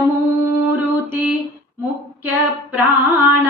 ಮೂರುತಿ ಮುಖ್ಯ ಪ್ರಾಣ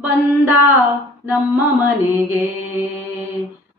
ಬಂದ ನಮ್ಮ ಮನೆಗೆ.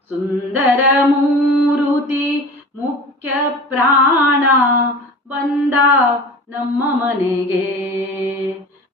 ಸುಂದರ ಮೂರುತಿ ಮುಖ್ಯ ಪ್ರಾಣ ಬಂದ ನಮ್ಮ ಮನೆಗೆ.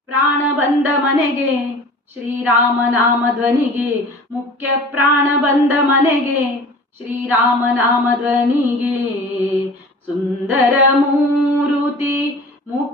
ಪ್ರಾಣ ಬಂದ ಮನೆಗೆ ಶ್ರೀರಾಮ ನಾಮ ಧ್ವನಿಗೆ ಮುಖ್ಯ ಪ್ರಾಣ ಬಂದ ಮನೆಗೆ ಶ್ರೀರಾಮ ನಾಮ ಧ್ವನಿಗೆ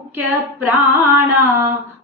ಮುಖ್ಯ ಪ್ರಾಣ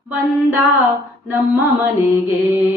ಬಂದ ನಮ್ಮ ಮನೆಗೆ.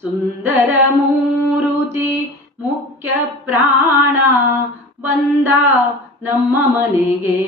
ಸುಂದರ ಮೂರುತಿ ಮುಖ್ಯ ಪ್ರಾಣ ಬಂದ ನಮ್ಮ ಮನೆಗೆ.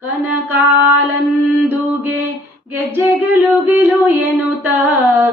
ಕನಕಾಲಂದುಗೆ ಗೆಜ್ಜೆಗುಲುಗಿಲು ಎನ್ನುತ್ತ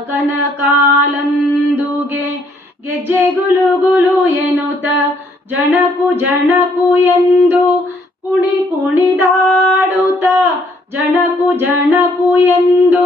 ಕನಕಾಲಂದುಗೆ ಗೆಜ್ಜೆಗುಲುಗುಲು ಎನ್ನುತ್ತ ಜಣಕು ಜನಕು ಎಂದು ಜಣಕು ಜಣಕು ಎಂದು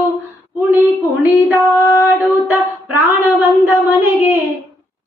ಕುಣಿ ಕುಣಿದಾಡುತ್ತ ಪ್ರಾಣ ಬಂದ ಮನೆಗೆ.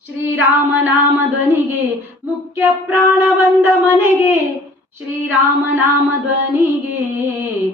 ಶ್ರೀರಾಮ ನಾಮ ಧ್ವನಿಗೆ ಮುಖ್ಯ ಪ್ರಾಣ ಬಂದ ಮನೆಗೆ. ಶ್ರೀರಾಮ ನಾಮ ಧ್ವನಿಗೆ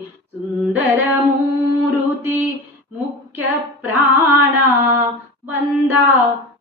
ಸುಂದರ ಮೂರುತಿ ಮುಖ್ಯ ಪ್ರಾಣ ಬಂದ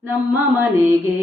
ನಮ್ಮ ಮನೆಗೆ.